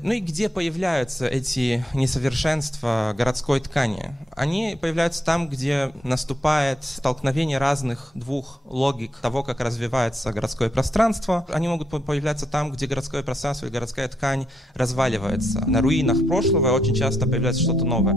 Ну и где появляются эти несовершенства городской ткани? Они появляются там, где наступает столкновение разных двух логик того, как развивается городское пространство. Они могут появляться там, где городское пространство и городская ткань разваливается. На руинах прошлого очень часто появляется что-то новое.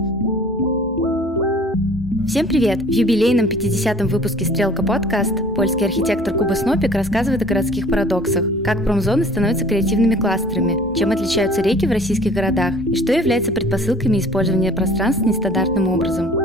Всем привет! В юбилейном 50-м выпуске «Стрелка подкаст» польский архитектор Куба Снопик рассказывает о городских парадоксах, как промзоны становятся креативными кластерами, чем отличаются реки в российских городах и что является предпосылками использования пространств нестандартным образом.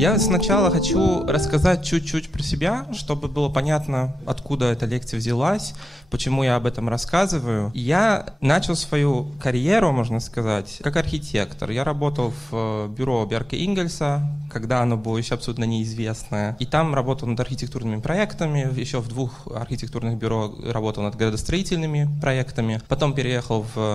Я сначала хочу рассказать чуть-чуть про себя, чтобы было понятно, откуда эта лекция взялась, почему я об этом рассказываю. Я начал свою карьеру, можно сказать, как архитектор. Я работал в э, бюро Берка Ингельса, когда оно было еще абсолютно неизвестное. И там работал над архитектурными проектами, еще в двух архитектурных бюро работал над градостроительными проектами. Потом переехал в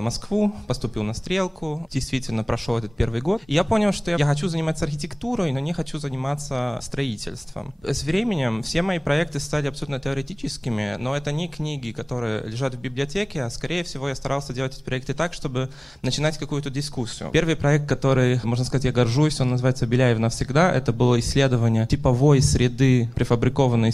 Москву, поступил на стрелку, действительно прошел этот первый год. И я понял, что я хочу заниматься архитектурой, но не хочу хочу заниматься строительством. С временем все мои проекты стали абсолютно теоретическими, но это не книги, которые лежат в библиотеке, а скорее всего я старался делать эти проекты так, чтобы начинать какую-то дискуссию. Первый проект, который, можно сказать, я горжусь, он называется «Беляев навсегда». Это было исследование типовой среды, префабрикованной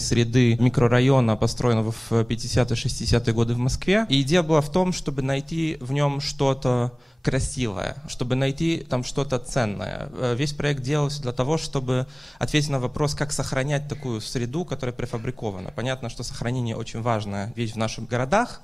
среды микрорайона, построенного в 50-60-е годы в Москве. И идея была в том, чтобы найти в нем что-то красивое, чтобы найти там что-то ценное. Э, весь проект делался для того, чтобы ответить на вопрос, как сохранять такую среду, которая префабрикована. Понятно, что сохранение очень важная вещь в наших городах,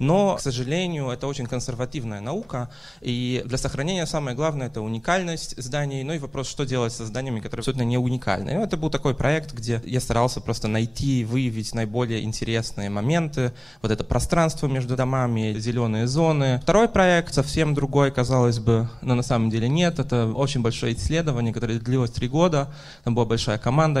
но, к сожалению, это очень консервативная наука, и для сохранения самое главное — это уникальность зданий, ну и вопрос, что делать со зданиями, которые абсолютно не уникальны. И это был такой проект, где я старался просто найти, выявить наиболее интересные моменты, вот это пространство между домами, зеленые зоны. Второй проект совсем другой, казалось бы, но на самом деле нет. Это очень большое исследование, которое длилось три года. Там была большая команда,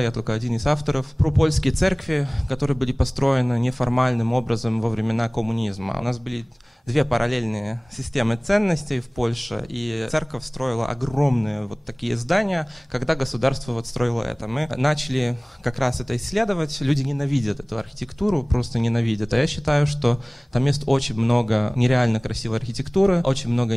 я только один из авторов. Про польские церкви, которые были построены неформальным образом во времена коммунизма. У нас были две параллельные системы ценностей в Польше, и церковь строила огромные вот такие здания, когда государство вот строило это. Мы начали как раз это исследовать, люди ненавидят эту архитектуру, просто ненавидят, а я считаю, что там есть очень много нереально красивой архитектуры, очень много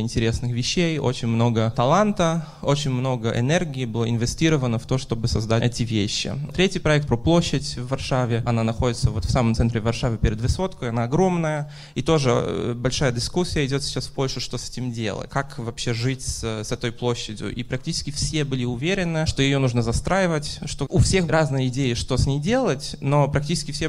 интересных вещей, очень много таланта, очень много энергии было инвестировано в то, чтобы создать эти вещи. Третий проект про площадь в Варшаве, она находится вот в самом центре Варшавы перед высоткой, она огромная, и тоже э, большая большая дискуссия идет сейчас в Польше, что с этим делать, как вообще жить с, с этой площадью. И практически все были уверены, что ее нужно застраивать, что у всех разные идеи, что с ней делать, но практически все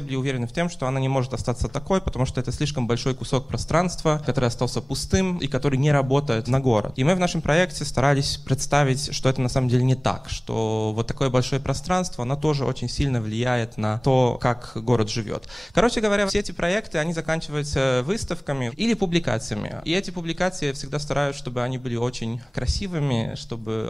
были уверены в том, что она не может остаться такой, потому что это слишком большой кусок пространства, который остался пустым и который не работает на город. И мы в нашем проекте старались представить, что это на самом деле не так, что вот такое большое пространство, оно тоже очень сильно влияет на то, как город живет. Короче говоря, все эти проекты, они заканчиваются выставками или публикациями. И эти публикации я всегда стараюсь, чтобы они были очень красивыми, чтобы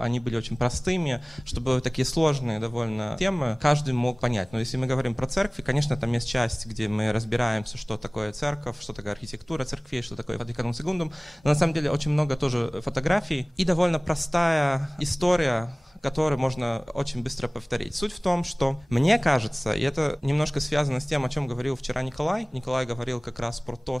они были очень простыми, чтобы такие сложные довольно темы каждый мог понять. Но если мы говорим про церкви, конечно, там есть часть, где мы разбираемся, что такое церковь, что такое архитектура церквей, что такое Ватиканум Секундум. Но на самом деле очень много тоже фотографий и довольно простая история который можно очень быстро повторить. Суть в том, что мне кажется, и это немножко связано с тем, о чем говорил вчера Николай. Николай говорил как раз про то,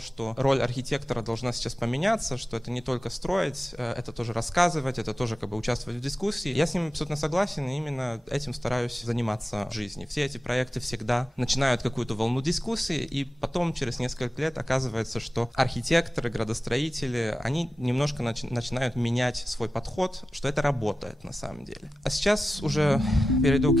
что роль архитектора должна сейчас поменяться, что это не только строить, э, это тоже рассказывать, это тоже как бы участвовать в дискуссии. Я с ним абсолютно согласен, и именно этим стараюсь заниматься в жизни. Все эти проекты всегда начинают какую-то волну дискуссии, и потом через несколько лет оказывается, что архитекторы, градостроители, они немножко нач- начинают менять свой подход, что это работает на самом деле. А сейчас уже перейду к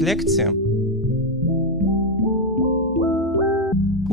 лекции.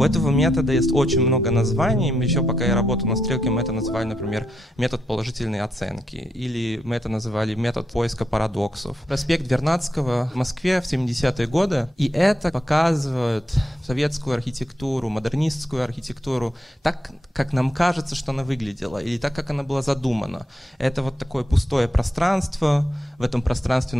У этого метода есть очень много названий. Еще пока я работал на стрелке, мы это называли, например, метод положительной оценки. Или мы это называли метод поиска парадоксов. Проспект Вернадского в Москве в 70-е годы. И это показывает советскую архитектуру, модернистскую архитектуру так, как нам кажется, что она выглядела. Или так, как она была задумана. Это вот такое пустое пространство. В этом пространстве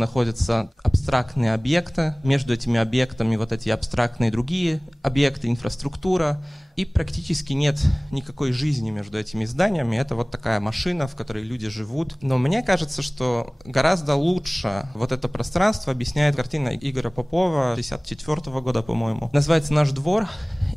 находятся абстрактные объекты. Между этими объектами вот эти абстрактные другие объекты, инфраструктуры структура, и практически нет никакой жизни между этими зданиями. Это вот такая машина, в которой люди живут. Но мне кажется, что гораздо лучше вот это пространство объясняет картина Игоря Попова 64 года, по-моему. Называется «Наш двор».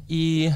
И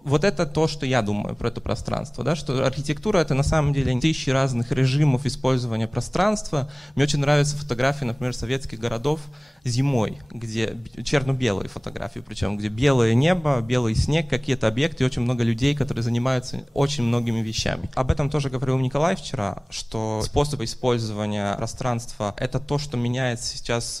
вот это то, что я думаю про это пространство, да, что архитектура это на самом деле тысячи разных режимов использования пространства. Мне очень нравятся фотографии, например, советских городов зимой, где черно-белые фотографии, причем где белое небо, белый снег, какие-то объекты и очень много людей, которые занимаются очень многими вещами. Об этом тоже говорил Николай вчера, что способ использования пространства — это то, что меняется сейчас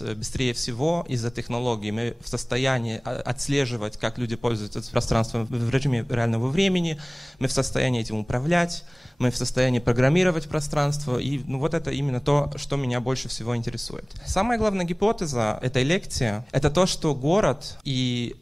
э, быстрее всего из-за технологий. Мы в состоянии а, отслеживать, как люди пользуются пространством в режиме реального времени, мы в состоянии этим управлять, мы в состоянии программировать пространство, и ну, вот это именно то, что меня больше всего интересует. Самая главная гипотеза этой лекции — это то, что город и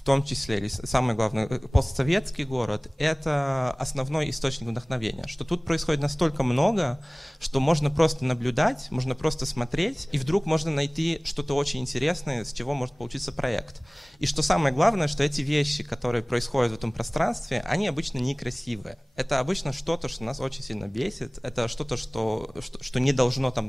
в том числе, или самое главное, э, постсоветский город, это основной источник вдохновения, что тут происходит настолько много, что можно просто наблюдать, можно просто смотреть, и вдруг можно найти что-то очень интересное, с чего может получиться проект. И что самое главное, что эти вещи, которые происходят в этом пространстве, они обычно некрасивые. Это обычно что-то, что нас очень сильно бесит, это что-то, что, что, что не должно там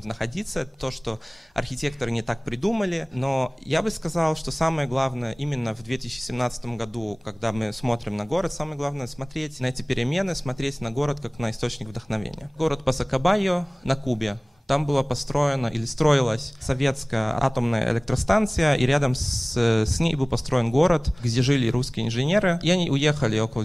находиться, то, что архитекторы не так придумали, но я бы сказал, что самое главное именно в 2000 2017 году, когда мы смотрим на город, самое главное смотреть на эти перемены, смотреть на город как на источник вдохновения. Город Пасакабайо на Кубе. Там была построена или строилась советская атомная электростанция, и рядом с, с ней был построен город, где жили русские инженеры. И они уехали около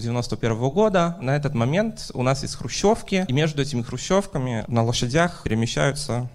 91 -го года. На этот момент у нас есть хрущевки, и между этими хрущевками на лошадях перемещаются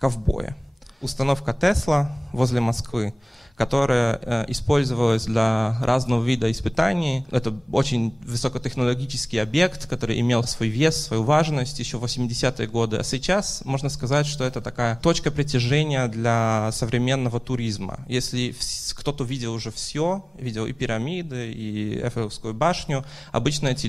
ковбои. Установка Тесла возле Москвы которая э, использовалась для разного вида испытаний. Это очень высокотехнологический объект, который имел свой вес, свою важность еще в 80-е годы. А сейчас можно сказать, что это такая точка притяжения для современного туризма. Если кто-то видел уже все, видел и пирамиды, и Эфелевскую башню, обычно эти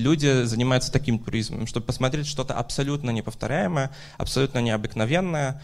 люди занимаются таким туризмом, чтобы посмотреть что-то абсолютно неповторяемое, абсолютно необыкновенное.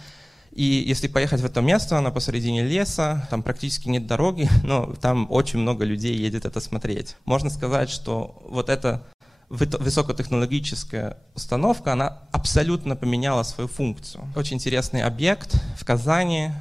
И если поехать в это место, оно посередине леса, там практически нет дороги, но там очень много людей едет это смотреть. Можно сказать, что вот эта высокотехнологическая установка, она абсолютно поменяла свою функцию. Очень интересный объект в Казани,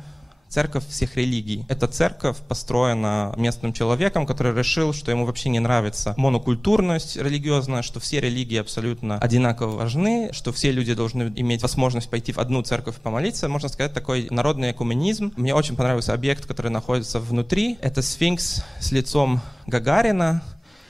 церковь всех религий. Эта церковь построена местным человеком, который решил, что ему вообще не нравится монокультурность религиозная, что все религии абсолютно одинаково важны, что все люди должны иметь возможность пойти в одну церковь и помолиться. Можно сказать, такой народный экуменизм. Мне очень понравился объект, который находится внутри. Это сфинкс с лицом Гагарина,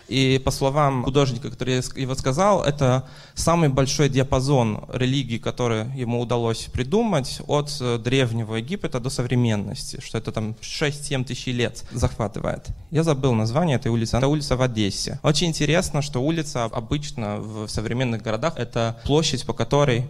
и по словам художника, который его сказал, это самый большой диапазон религий, который ему удалось придумать от э, древнего Египта до современности, что это там 6-7 тысяч лет захватывает. Я забыл название этой улицы. Это улица в Одессе. Очень интересно, что улица обычно в современных городах это площадь, по которой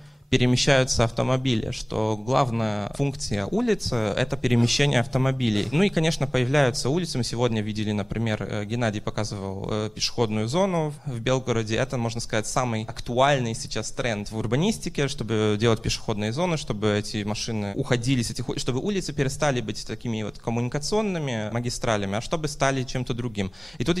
перемещаются автомобили, что главная функция улицы — это перемещение автомобилей. Ну и, конечно, появляются улицы. Мы сегодня видели, например, э, Геннадий показывал э, пешеходную зону в Белгороде. Это, можно сказать, самый актуальный сейчас тренд в урбанистике, чтобы делать пешеходные зоны, чтобы эти машины уходили с этих чтобы улицы перестали быть такими вот коммуникационными магистралями, а чтобы стали чем-то другим. И тут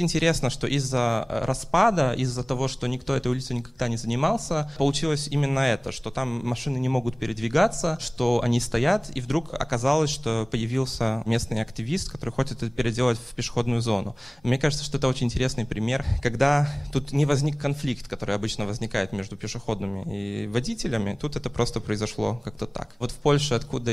интересно, что из-за э, распада, из-за того, что никто этой улицей никогда не занимался, получилось именно это, что там там машины не могут передвигаться, что они стоят, и вдруг оказалось, что появился местный активист, который хочет это переделать в пешеходную зону. Мне кажется, что это очень интересный пример, когда тут не возник конфликт, который обычно возникает между пешеходными и водителями, тут это просто произошло как-то так. Вот в Польше, откуда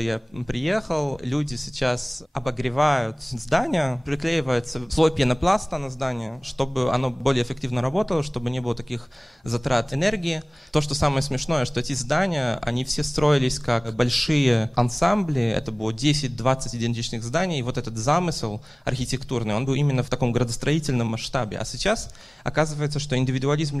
я приехал, люди сейчас обогревают здания, приклеивается слой пенопласта на здание, чтобы оно более эффективно работало, чтобы не было таких затрат энергии. То, что самое смешное, что эти здания здания, они все строились как большие ансамбли, это было 10-20 идентичных зданий, и вот этот замысел архитектурный, он был именно в таком градостроительном масштабе. А сейчас оказывается, что индивидуализм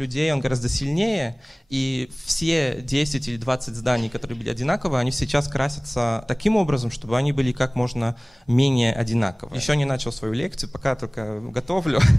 людей, он гораздо сильнее, и все 10 или 20 зданий, которые были одинаковые, они сейчас красятся таким образом, чтобы они были как можно менее одинаковые. Еще не начал свою лекцию, пока только готовлю.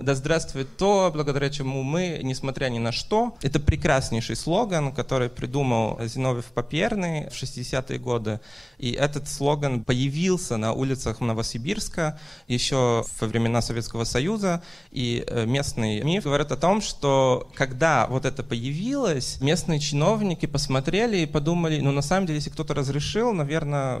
Да здравствует то, благодаря чему мы, несмотря ни на что, это прекраснейший слоган, который который придумал Зиновьев Поперный в 60-е годы. И этот слоган появился на улицах Новосибирска еще во времена Советского Союза. И э, местный миф говорит о том, что когда вот это появилось, местные чиновники посмотрели и подумали, ну на самом деле, если кто-то разрешил, наверное,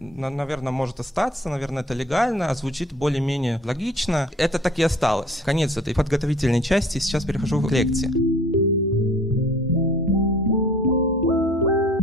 наверное, может остаться, наверное, это легально, а звучит более-менее логично. Это так и осталось. Конец этой подготовительной части. Сейчас перехожу к лекции.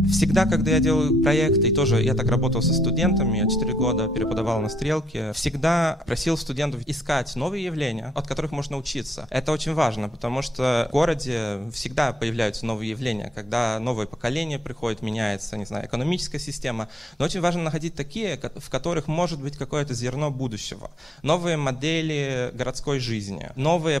Всегда, когда я делаю проекты, и тоже я так работал со студентами, я 4 года преподавал на стрелке, всегда просил студентов искать новые явления, от которых можно учиться. Это очень важно, потому что в городе всегда появляются новые явления, когда новое поколение приходит, меняется, не знаю, экономическая система. Но очень важно находить такие, в которых может быть какое-то зерно будущего. Новые модели городской жизни, новые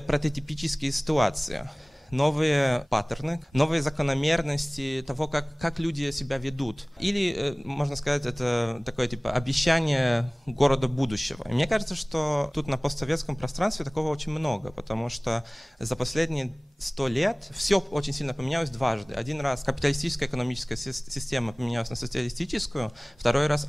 прототипические ситуации новые паттерны, новые закономерности того, как, как люди себя ведут. Или, э, можно сказать, это такое типа обещание города будущего. И мне кажется, что тут на постсоветском пространстве такого очень много, потому что за последние сто лет все очень сильно поменялось дважды. Один раз капиталистическая экономическая система поменялась на социалистическую, второй раз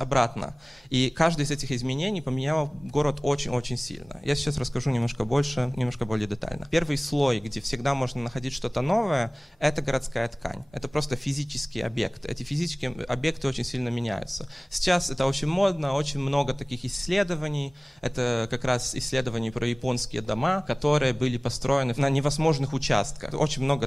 обратно. И каждый из этих изменений поменял город очень-очень сильно. Я сейчас расскажу немножко больше, немножко более детально. Первый слой, где всегда можно находить что-то новое, это городская ткань. Это просто физические объекты. Эти физические объекты очень сильно меняются. Сейчас это очень модно, очень много таких исследований. Это как раз исследования про японские дома, которые были построены на невозможных участках участка. Очень много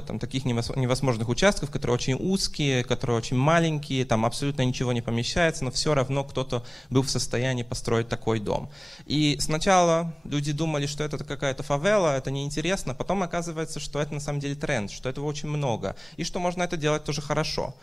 там таких невозможных участков, которые очень узкие, которые очень маленькие, там абсолютно ничего не помещается, но все равно кто-то был в состоянии построить такой дом. И сначала люди думали, что это какая-то фавела, это неинтересно, потом оказывается, что это на самом деле тренд, что этого очень много, и что можно это делать тоже хорошо.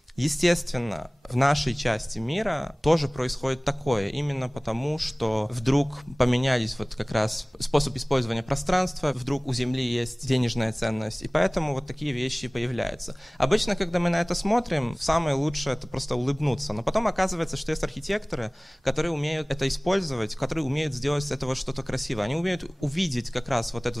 Естественно, в нашей части мира тоже происходит такое, именно потому, что вдруг поменялись вот как раз способ использования пространства, вдруг у Земли есть денежная ценность, и поэтому вот такие вещи появляются. Обычно, когда мы на это смотрим, самое лучшее это просто улыбнуться, но потом оказывается, что есть архитекторы, которые умеют это использовать, которые умеют сделать из этого что-то красивое. Они умеют увидеть как раз вот эту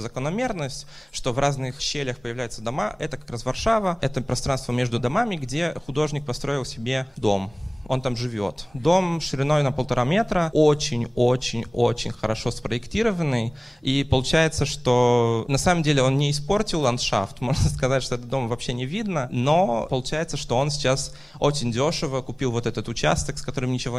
закономерность, что в разных щелях появляются дома, это как раз Варшава, это пространство между домами, где художник художник построил себе дом. Он там живет. Дом шириной на полтора метра, очень-очень-очень хорошо спроектированный, и получается, что на самом деле он не испортил ландшафт, можно сказать, что этот дом вообще не видно, но получается, что он сейчас очень дешево купил вот этот участок, с которым ничего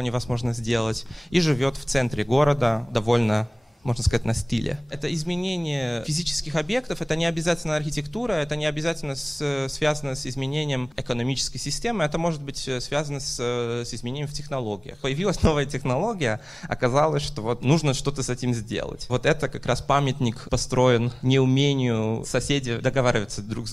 невозможно сделать, и живет в центре города, довольно можно сказать, на стиле. Это изменение физических объектов, это не обязательно архитектура, это не обязательно с, связано с изменением экономической системы, это может быть э, связано с, э, с изменением в технологиях. Появилась новая технология, оказалось, что вот нужно что-то с этим сделать. Вот это как раз памятник построен неумению соседей договариваться друг с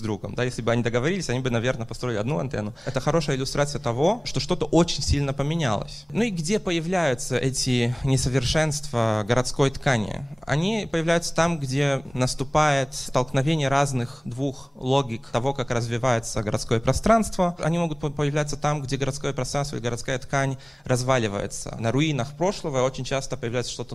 другом. Да, если бы они договорились, они бы, наверное, построили одну антенну. Это хорошая иллюстрация того, что что-то очень сильно поменялось. Ну и где появляются эти несовершенства городской ткани? Ткани. Они появляются там, где наступает столкновение разных двух логик того, как развивается городское пространство. Они могут появляться там, где городское пространство и городская ткань разваливается. На руинах прошлого очень часто появляется что-то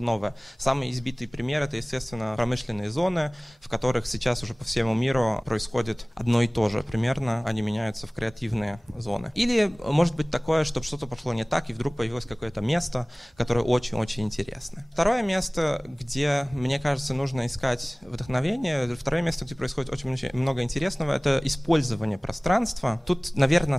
новое. Самый избитый пример — это, естественно, промышленные зоны, в которых сейчас уже по всему миру происходит одно и то же примерно. Они меняются в креативные зоны. Или может быть такое, чтобы что-то пошло не так, и вдруг появилось какое-то место, которое очень-очень интересное. Второе место, где, мне кажется, нужно искать вдохновение. Второе место, где происходит очень много интересного, это использование пространства. Тут, наверное,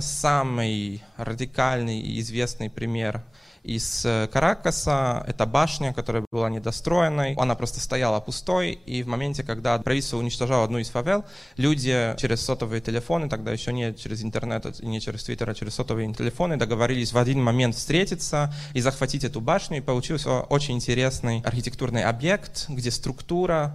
самый радикальный и известный пример из э, Каракаса. Это башня, которая была недостроенной. Она просто стояла пустой, и в моменте, когда правительство уничтожало одну из фавел, люди через сотовые телефоны, тогда еще не через интернет, не через твиттер, а через сотовые телефоны, договорились в один момент встретиться и захватить эту башню, и получился очень интересный архитектурный объект, где структура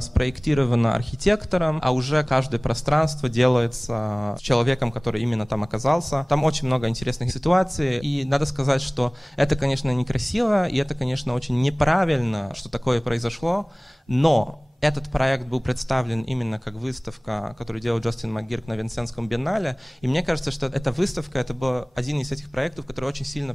спроектирована архитектором, а уже каждое пространство делается человеком, который именно там оказался. Там очень много интересных ситуаций, и надо сказать, что это, конечно, конечно, некрасиво, и это, конечно, очень неправильно, что такое произошло, но этот проект был представлен именно как выставка, которую делал Джастин МакГирк на Винсентском биеннале. И мне кажется, что эта выставка, это был один из этих проектов, который очень сильно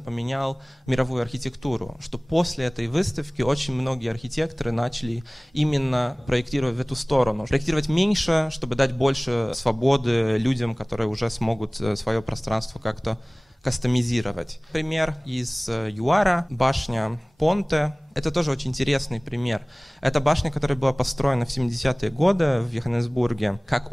поменял мировую архитектуру. Что после этой выставки очень многие архитекторы начали именно проектировать в эту сторону. Проектировать меньше, чтобы дать больше свободы людям, которые уже смогут э, свое пространство как-то кастомизировать. Пример из э, ЮАРа, башня Понте. Это тоже очень интересный пример. Это башня, которая была построена в 70-е годы в Йоханнесбурге как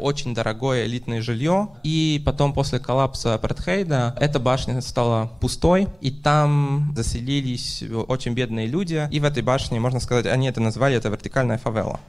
очень дорогое элитное жилье. И потом после коллапса апартхейда эта башня стала пустой, и там заселились очень бедные люди. И в этой башне, можно сказать, они это назвали, это вертикальная фавела.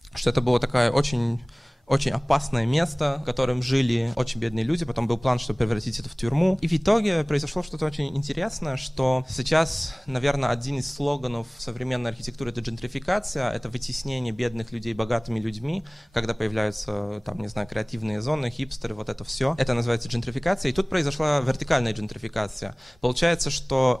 Что это была такая очень очень опасное место, в котором жили очень бедные люди. Потом был план, чтобы превратить это в тюрьму. И в итоге произошло что-то очень интересное, что сейчас, наверное, один из слоганов современной архитектуры — это джентрификация, это вытеснение бедных людей богатыми людьми, когда появляются, там, не знаю, креативные зоны, хипстеры, вот это все. Это называется джентрификация. И тут произошла вертикальная джентрификация. Получается, что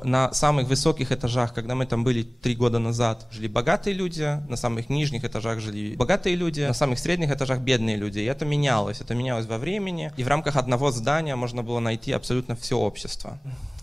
на самых высоких этажах, когда мы там были три года назад, жили богатые люди, на самых нижних этажах жили богатые люди, на самых средних этажах бедные бедные люди. И это менялось, это менялось во времени. И в рамках одного здания можно было найти абсолютно все общество.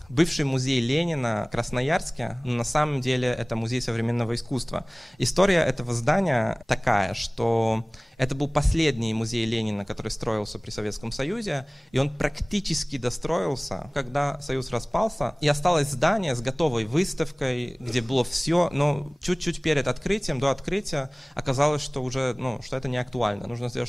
Бывший музей Ленина в Красноярске, но на самом деле это музей современного искусства. История этого здания такая, что это был последний музей Ленина, который строился при Советском Союзе, и он практически достроился, когда Союз распался, и осталось здание с готовой выставкой, где было все, но чуть-чуть перед открытием, до открытия, оказалось, что уже, ну, что это не актуально, нужно сделать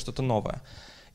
что-то новое.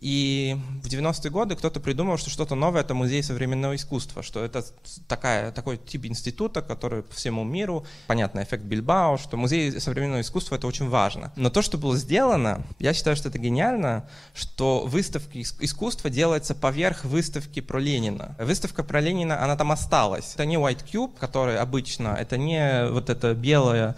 И в 90-е годы кто-то придумал, что что-то новое — это музей современного искусства, что это такая, такой тип института, который по всему миру, понятно, эффект Бильбао, что музей современного искусства — это очень важно. Но то, что было сделано, я считаю, что это гениально, что выставки искусства делается поверх выставки про Ленина. Выставка про Ленина, она там осталась. Это не White Cube, который обычно, это не вот это белое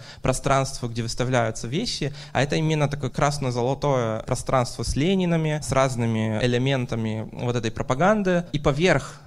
пространство, где выставляются вещи, а это именно такое красно-золотое пространство с Ленинами, с разными разными элементами вот этой пропаганды, и поверх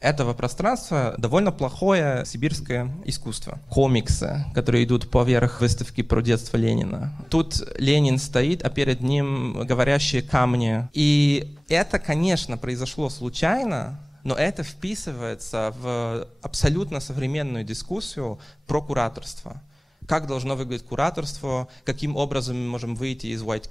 этого пространства довольно плохое сибирское искусство. Комиксы, которые идут поверх выставки про детство Ленина. Тут Ленин стоит, а перед ним говорящие камни. И это, конечно, произошло случайно, но это вписывается в абсолютно современную дискуссию про кураторство как должно выглядеть кураторство, каким образом мы можем выйти из white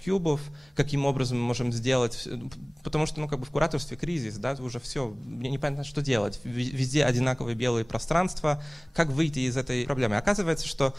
кубов, каким образом мы можем сделать, потому что ну как бы в кураторстве кризис, да, уже все, непонятно, что делать, везде одинаковые белые пространства, как выйти из этой проблемы. Оказывается, что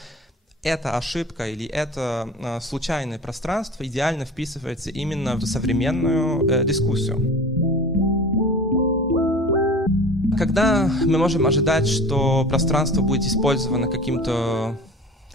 эта ошибка или это э, случайное пространство идеально вписывается именно в современную э, дискуссию. Когда мы можем ожидать, что пространство будет использовано каким-то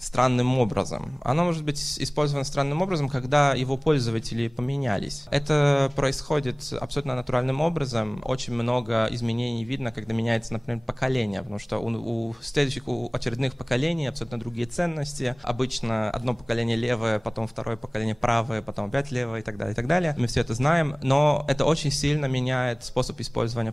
странным образом. Оно может быть использовано странным образом, когда его пользователи поменялись. Это происходит абсолютно натуральным образом. Очень много изменений видно, когда меняется, например, поколение, потому что у, у следующих, у очередных поколений абсолютно другие ценности. Обычно одно поколение левое, потом второе поколение правое, потом опять левое и так далее, и так далее. Мы все это знаем, но это очень сильно меняет способ использования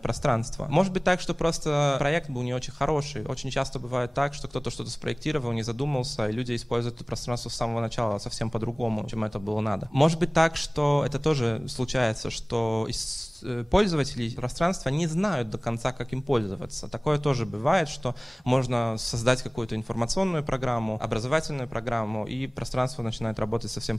пространства. Может быть так, что просто проект был не очень хороший. Очень часто бывает так, что кто-то что-то спроектировал, не задумался, и люди используют это пространство с самого начала совсем по-другому, чем это было надо. Может быть так, что это тоже случается, что из пользователи пространства не знают до конца, как им пользоваться. Такое тоже бывает, что можно создать какую-то информационную программу, образовательную программу, и пространство начинает работать совсем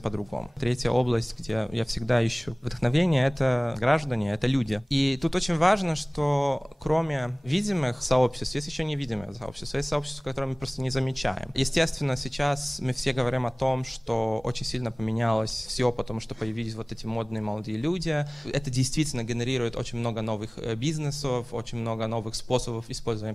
по-другому. Третья область, где я всегда ищу вдохновение, это граждане, это люди. И тут очень важно, что кроме видимых сообществ, есть еще невидимые сообщества, есть сообщества, которые мы просто не замечаем. Естественно, сейчас мы все говорим о том, что очень сильно поменялось все, потому что появились вот эти модные молодые люди. Это действительно генерирует очень много новых э, бизнесов, очень много новых способов использования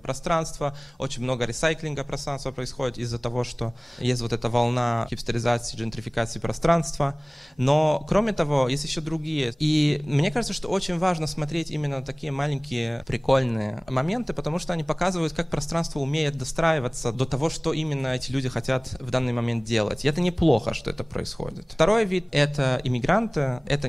пространства, очень много ресайклинга пространства происходит из-за того, что есть вот эта волна хипстеризации, джентрификации пространства. Но, кроме того, есть еще другие. И мне кажется, что очень важно смотреть именно такие маленькие прикольные моменты, потому что они показывают, как пространство умеет достраиваться до того, что именно эти люди хотят в данный момент делать. И это неплохо, что это происходит. Второй вид — это иммигранты. Это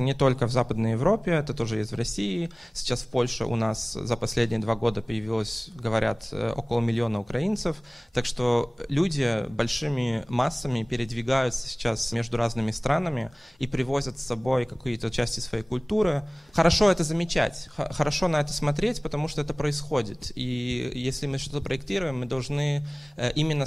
не только в Западной Европе, это тоже есть в России. Сейчас в Польше у нас за последние два года появилось, говорят, э, около миллиона украинцев. Так что люди большими массами передвигаются сейчас между разными странами и привозят с собой какие-то части своей культуры. Хорошо это замечать, хорошо на это смотреть, потому что это происходит. И если мы что-то проектируем, мы должны э, именно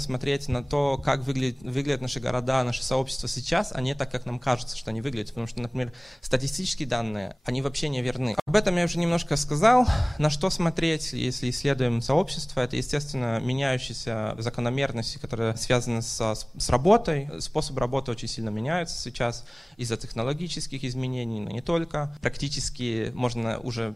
смотреть на то, как выглядят, выглядят наши города, наши сообщества сейчас, а не так, как нам кажется, что они выглядят. Потому что, например, статистические данные, они вообще не верны. Об этом я уже немножко сказал. На что смотреть, если исследуем сообщество, это, естественно, меняющиеся закономерности, которые связаны со, с работой. Способ работы очень сильно меняются сейчас из-за технологических изменений, но не только. Практически можно уже,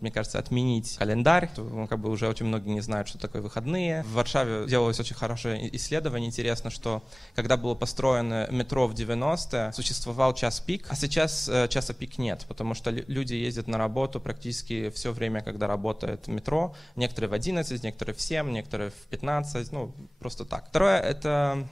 мне кажется, отменить календарь. Ну, как бы уже очень многие не знают, что такое выходные. В Варшаве делалось очень хорошее исследование. Интересно, что когда было построено метро в 90-е, существовал час пик, а сейчас э, часа пик нет, потому что люди ездят на работу практически все время, когда работает метро. Некоторые в 11, некоторые в 7, некоторые в 15, ну, просто так. Второе — это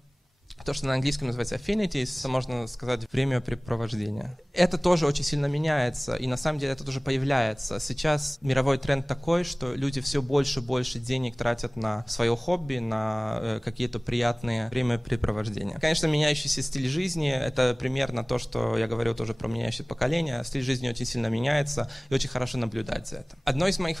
то, что на английском называется affinities, можно сказать времяпрепровождение. Это тоже очень сильно меняется, и на самом деле это тоже появляется. Сейчас мировой тренд такой, что люди все больше и больше денег тратят на свое хобби, на э, какие-то приятные времяпрепровождения. Конечно, меняющийся стиль жизни — это примерно то, что я говорил тоже про меняющее поколение. Стиль жизни очень сильно меняется, и очень хорошо наблюдать за это. Одно из моих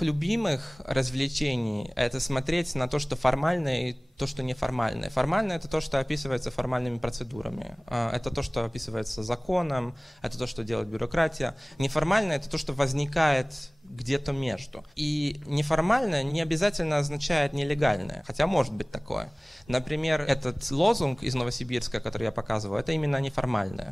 любимых развлечений — это смотреть на то, что формально и то, что неформальное. Формальное — это то, что описывается формальными процедурами. А, это то, что описывается законом, это то, что делает бюрократия. Неформальное — это то, что возникает где-то между. И неформальное не обязательно означает нелегальное, хотя может быть такое. Например, этот лозунг из Новосибирска, который я показываю, это именно неформальное.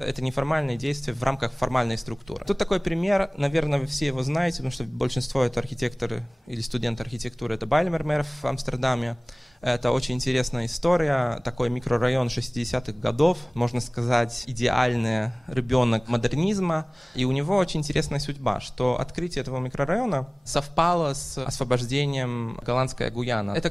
Это неформальные действия в рамках формальной структуры. Тут такой пример, наверное, вы все его знаете, потому что большинство это архитекторы или студенты архитектуры. Это Байльмер в Амстердаме. Это очень интересная история, такой микрорайон 60-х годов, можно сказать, идеальный ребенок модернизма. И у него очень интересная судьба, что открытие этого микрорайона совпало с освобождением голландской Гуяна. Это,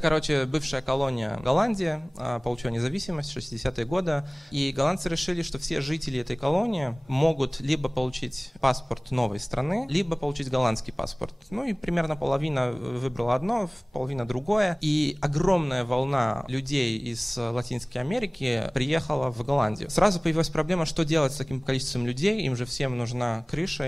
короче, бывшая колония Голландии, а, получила независимость в 60-е годы. И голландцы решили, что все жители этой колонии могут либо получить паспорт новой страны, либо получить голландский паспорт. Ну и примерно половина выбрала одно, половина другое. И огромное волна людей из э, Латинской Америки приехала в Голландию. Сразу появилась проблема, что делать с таким количеством людей, им же всем нужна крыша,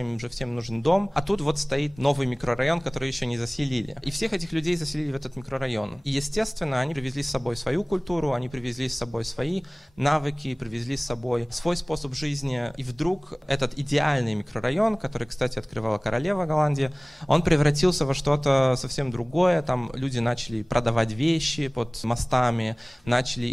им же всем нужен дом, а тут вот стоит новый микрорайон, который еще не заселили. И всех этих людей заселили в этот микрорайон. И, естественно, они привезли с собой свою культуру, они привезли с собой свои навыки, привезли с собой свой способ жизни. И вдруг этот идеальный микрорайон, который, кстати, открывала королева Голландии, он превратился во что-то совсем другое. Там люди начали продавать вещи под под мостами, начали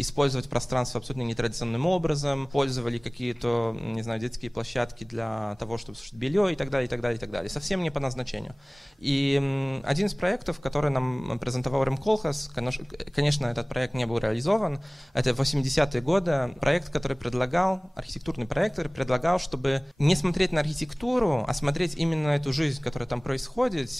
использовать пространство абсолютно нетрадиционным образом, пользовали какие-то, не знаю, детские площадки для того, чтобы сушить белье и так далее, и так далее, и так далее. Совсем не по назначению. И один из проектов, который нам презентовал Ремколхас, конечно, этот проект не был реализован, это 80-е годы, проект, который предлагал, архитектурный проект, который предлагал, чтобы не смотреть на архитектуру, а смотреть именно эту жизнь, которая там происходит.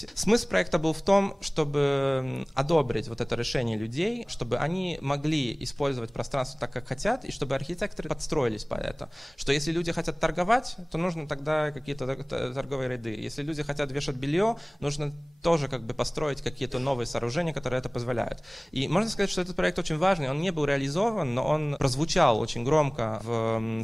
Смысл проекта был в том, чтобы одобрить вот это решение людей, чтобы они могли использовать пространство так, как хотят, и чтобы архитекторы подстроились по это. Что если люди хотят торговать, то нужно тогда какие-то торговые ряды. Если люди хотят вешать белье, нужно тоже как бы построить какие-то новые сооружения, которые это позволяют. И можно сказать, что этот проект очень важный. Он не был реализован, но он прозвучал очень громко в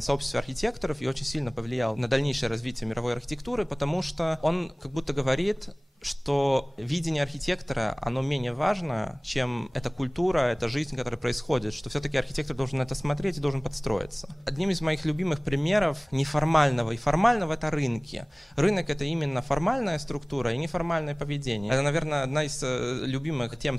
сообществе архитекторов и очень сильно повлиял на дальнейшее развитие мировой архитектуры, потому что он как будто говорит, что видение архитектора, оно менее важно, чем эта культура, эта жизнь, которая происходит, что все-таки архитектор должен это смотреть и должен подстроиться. Одним из моих любимых примеров неформального и формального — это рынки. Рынок — это именно формальная структура и неформальное поведение. Это, наверное, одна из э, любимых тем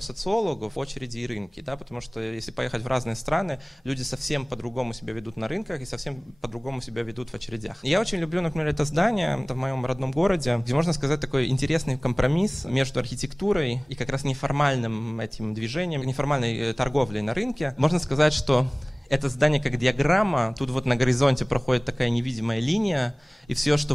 социологов — очереди и рынки, да, потому что если поехать в разные страны, люди совсем по-другому себя ведут на рынках и совсем по-другому себя ведут в очередях. Я очень люблю, например, это здание, это в моем родном городе, где можно сказать такой интересный компонент компромисс между архитектурой и как раз неформальным этим движением, неформальной э, торговлей на рынке. Можно сказать, что это здание как диаграмма, тут вот на горизонте проходит такая невидимая линия, и все, что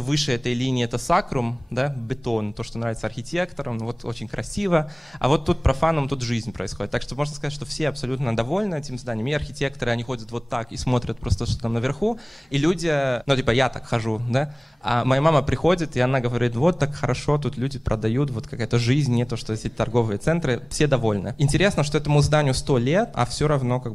выше этой линии, это сакрум, да, бетон, то, что нравится архитекторам, ну, вот очень красиво. А вот тут профаном, тут жизнь происходит. Так что можно сказать, что все абсолютно довольны этим зданием. И архитекторы, они ходят вот так и смотрят просто, что там наверху. И люди, ну, типа, я так хожу, да, а моя мама приходит, и она говорит, вот так хорошо, тут люди продают, вот какая-то жизнь, не то, что эти торговые центры, все довольны. Интересно, что этому зданию 100 лет, а все равно как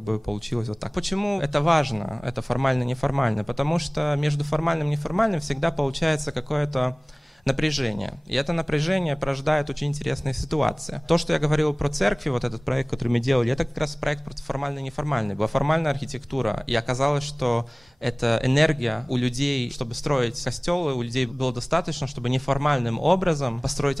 бы получилось вот так. Почему это важно, это формально-неформально? Потому что между формальным и неформальным всегда получается какое-то напряжение. И это напряжение порождает очень интересные ситуации. То, что я говорил про церкви, вот этот проект, который мы делали, это как раз проект формальный неформальный. Была формальная архитектура, и оказалось, что эта энергия у людей, чтобы строить костелы, у людей было достаточно, чтобы неформальным образом построить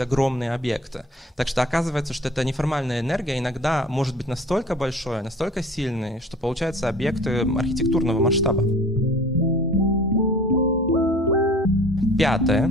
огромные объекты. Так что оказывается, что эта неформальная энергия иногда может быть настолько большой, настолько сильной, что получаются объекты архитектурного масштаба. Пятое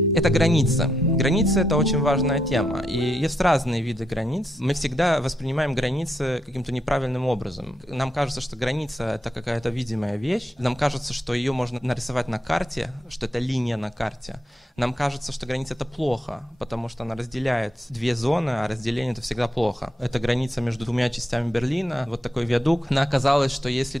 это граница. Граница — это очень важная тема. И есть разные виды границ. Мы всегда воспринимаем границы каким-то неправильным образом. Нам кажется, что граница — это какая-то видимая вещь. Нам кажется, что ее можно нарисовать на карте, что это линия на карте. Нам кажется, что граница — это плохо, потому что она разделяет две зоны, а разделение — это всегда плохо. Это граница между двумя частями Берлина, вот такой виадук. Но оказалось, что если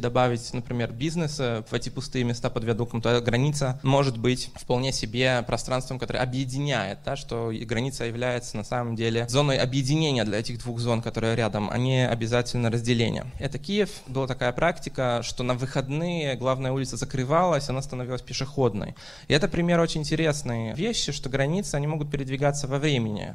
добавить, например, бизнесы в эти пустые места под виадуком, то граница может быть вполне себе пространством, которое объединяет, да, что граница является на самом деле зоной объединения для этих двух зон, которые рядом, а не обязательно разделение. Это Киев. Была такая практика, что на выходные главная улица закрывалась, она становилась пешеходной. И это пример очень интересный вещи, что границы, они могут передвигаться во времени.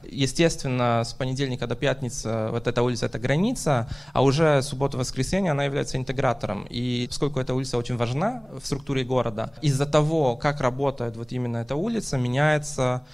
Естественно, с понедельника до пятницы вот эта улица — это граница, а уже суббота-воскресенье она является интегратором. И поскольку эта улица очень важна в структуре города, из-за того, как работает вот именно эта улица, меняется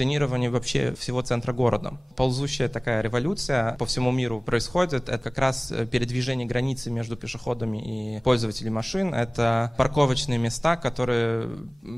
функционирование вообще всего центра города. Ползущая такая революция по всему миру происходит. Это как раз передвижение границы между пешеходами и пользователями машин. Это парковочные места, которые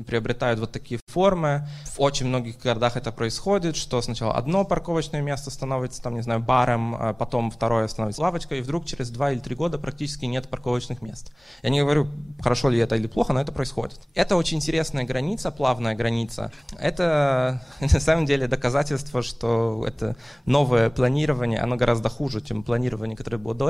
приобретают вот такие формы, в очень многих городах это происходит, что сначала одно парковочное место становится, там, не знаю, баром, а потом второе становится лавочкой, и вдруг через два или три года практически нет парковочных мест. Я не говорю, хорошо ли это или плохо, но это происходит. Это очень интересная граница, плавная граница. Это на самом деле доказательство, что это новое планирование, оно гораздо хуже, чем планирование, которое было до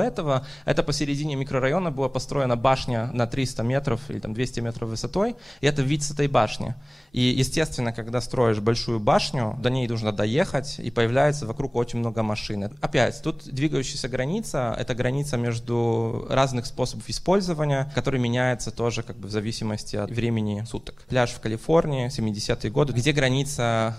этого. Это посередине микрорайона была построена башня на 300 метров или там 200 метров высотой, и это вид с этой башни. И, естественно, когда строишь большую башню, до ней нужно доехать, и появляется вокруг очень много машин. Опять, тут двигающаяся граница — это граница между разных способов использования, который меняется тоже как бы в зависимости от времени суток. Пляж в Калифорнии, 70-е годы, где граница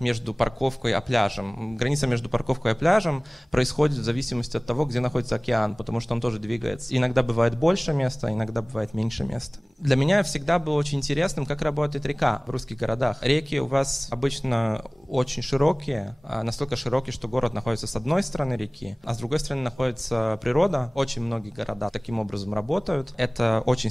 между парковкой и пляжем? Граница между парковкой и пляжем происходит в зависимости от того, где находится океан, потому что он тоже двигается. Иногда бывает больше места, иногда бывает меньше места. Для меня всегда было очень интересным, как работает река в русских городах. Реки у вас обычно очень широкие, а настолько широкие, что город находится с одной стороны реки, а с другой стороны находится природа. Очень многие города таким образом работают. Это очень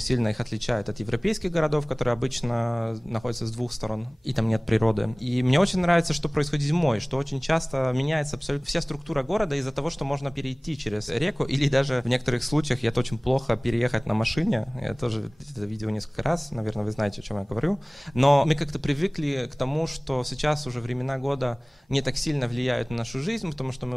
сильно их отличает от европейских городов, которые обычно находятся с двух сторон, и там нет природы. И мне очень нравится, что происходит зимой, что очень часто меняется абсолютно вся структура города из-за того, что можно перейти через реку, или даже в некоторых случаях это очень плохо переехать на машине. Я тоже это видел несколько раз, наверное, вы знаете, о чем я говорю. Но мы как-то привыкли к тому, что сейчас уже времена года не так сильно влияют на нашу жизнь, потому что мы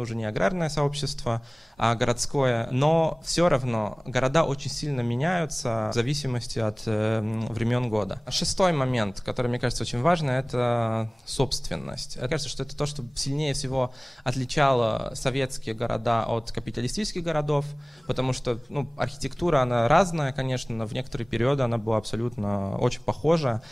уже не аграрное сообщество, а городское. Но все равно города очень сильно меняются в зависимости от э, времен года. Шестой момент, который, мне кажется, очень важный, это собственность. Мне кажется, что это то, что сильнее всего отличало советские города от капиталистических городов, потому что ну, архитектура, она разная, конечно, но в некоторые периоды она была абсолютно очень похожа,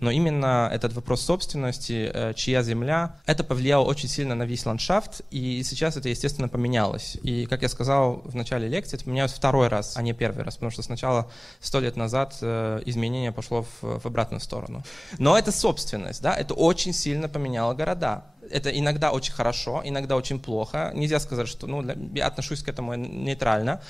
но именно этот вопрос собственности, э, чья земля, это повлияло очень сильно на весь ландшафт, и сейчас это, естественно, поменялось. И, как я сказал в начале лекции, это поменялось второй раз, а не первый раз, потому что сначала, сто лет назад, э, изменение пошло в, в обратную сторону. Но это собственность, да, это очень сильно поменяло города agradar. Это иногда очень хорошо, иногда очень плохо. Нельзя сказать, что ну, я отношусь к этому нейтрально,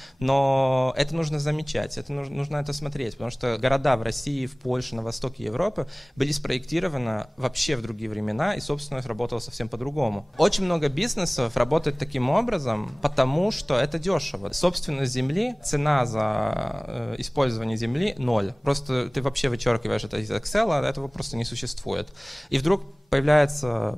но это нужно замечать, это нужно, нужно это смотреть, потому что города в России, в Польше, на востоке Европы были спроектированы вообще в другие времена, и собственность работала совсем по-другому. Очень много бизнесов работает таким образом, потому что это дешево. Собственность земли, цена за э, использование земли ноль. Просто ты вообще вычеркиваешь это из Excel, а этого просто не существует. И вдруг появляется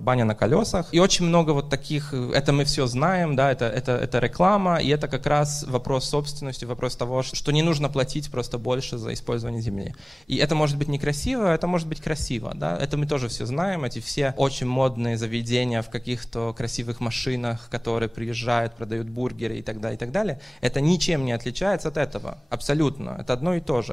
баня на колесах. И очень много вот таких, это мы все знаем, да, это, это, это реклама, и это как раз вопрос собственности, вопрос того, что не нужно платить просто больше за использование земли. И это может быть некрасиво, это может быть красиво, да, это мы тоже все знаем, эти все очень модные заведения в каких-то красивых машинах, которые приезжают, продают бургеры и так далее, и так далее, это ничем не отличается от этого, абсолютно, это одно и то же,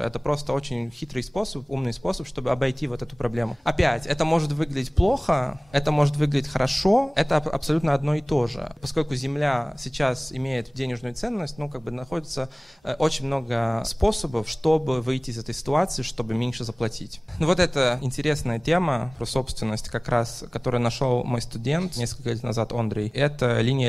это просто очень хитрый способ, умный способ, чтобы обойти вот эту проблему. Опять, это может выглядеть плохо, это может выглядеть хорошо, это абсолютно одно и то же. Поскольку земля сейчас имеет денежную ценность, ну, как бы находится э, очень много способов, чтобы выйти из этой ситуации, чтобы меньше заплатить. Ну, вот это интересная тема про собственность, как раз, которую нашел мой студент несколько лет назад, Андрей. Это линия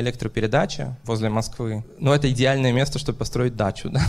электропередачи возле Москвы. Ну, это идеальное место, чтобы построить дачу, да.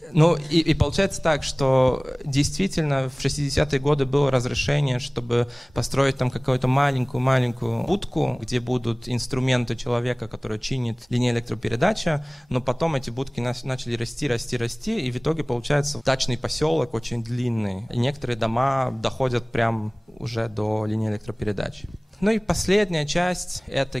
Ну, и, и получается так, что действительно в 60-е годы было разрешение, чтобы построить там какую-то маленькую-маленькую будку, где будут инструменты человека, который чинит линии электропередачи, но потом эти будки начали расти, расти, расти, и в итоге получается дачный поселок очень длинный. И некоторые дома доходят прям уже до линии электропередачи. Ну и последняя часть — это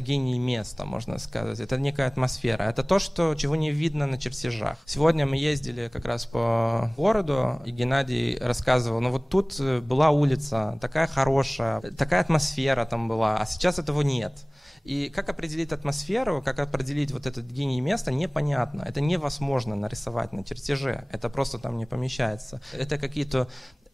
гений места, можно сказать. Это некая атмосфера. Это то, что, чего не видно на чертежах. Сегодня мы ездили как раз по городу, и Геннадий рассказывал, ну вот тут э, была улица, такая хорошая, такая атмосфера там была, а сейчас этого нет. И как определить атмосферу, как определить вот этот гений места, непонятно. Это невозможно нарисовать на чертеже. Это просто там не помещается. Это какие-то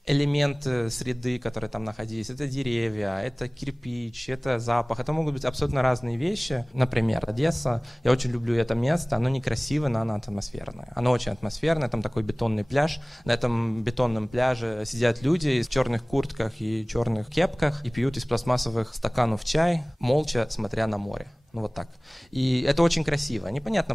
элементы среды, которые там находились. Это деревья, это кирпич, это запах. Это могут быть абсолютно разные вещи. Например, Одесса. Я очень люблю это место. Оно некрасивое, но оно атмосферное. Оно очень атмосферное. Там такой бетонный пляж. На этом бетонном пляже сидят люди в черных куртках и черных кепках и пьют из пластмассовых стаканов чай, молча смотря на море. Ну вот так. И это очень красиво. Непонятно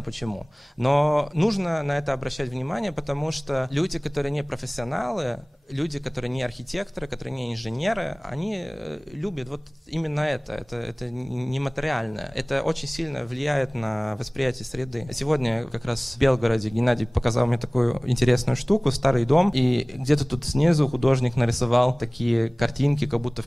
почему. Но нужно на это обращать внимание, потому что люди, которые не профессионалы, люди, которые не архитекторы, которые не инженеры, они э, любят вот именно это, это, это нематериальное. Это очень сильно влияет на восприятие среды. Сегодня как раз в Белгороде Геннадий показал мне такую интересную штуку, старый дом, и где-то тут снизу художник нарисовал такие картинки, как будто в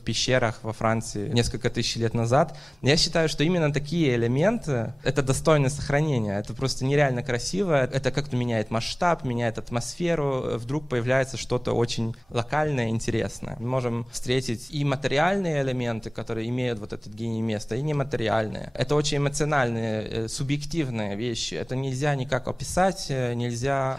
пещерах во Франции несколько тысяч лет назад. Я считаю, что именно такие элементы, это достойно сохранения, это просто нереально красиво, это как-то меняет масштаб, меняет атмосферу, вдруг появляется что-то очень локальное, интересное. Мы можем встретить и материальные элементы, которые имеют вот этот гений места, и нематериальные. Это очень эмоциональные, э, субъективные вещи. Это нельзя никак описать, э, нельзя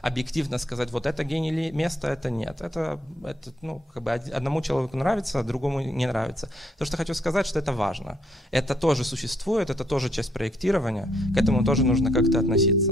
объективно сказать, вот это гений места, это нет. Это, это ну, как бы одному человеку нравится, а другому не нравится. То, что хочу сказать, что это важно. Это тоже существует, это тоже часть проектирования, к этому тоже нужно как-то относиться.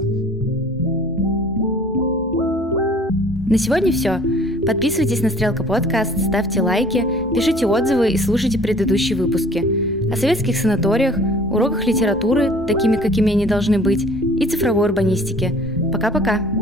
На сегодня все. Подписывайтесь на Стрелка подкаст, ставьте лайки, пишите отзывы и слушайте предыдущие выпуски. О советских санаториях, уроках литературы, такими, какими они должны быть, и цифровой урбанистике. Пока-пока!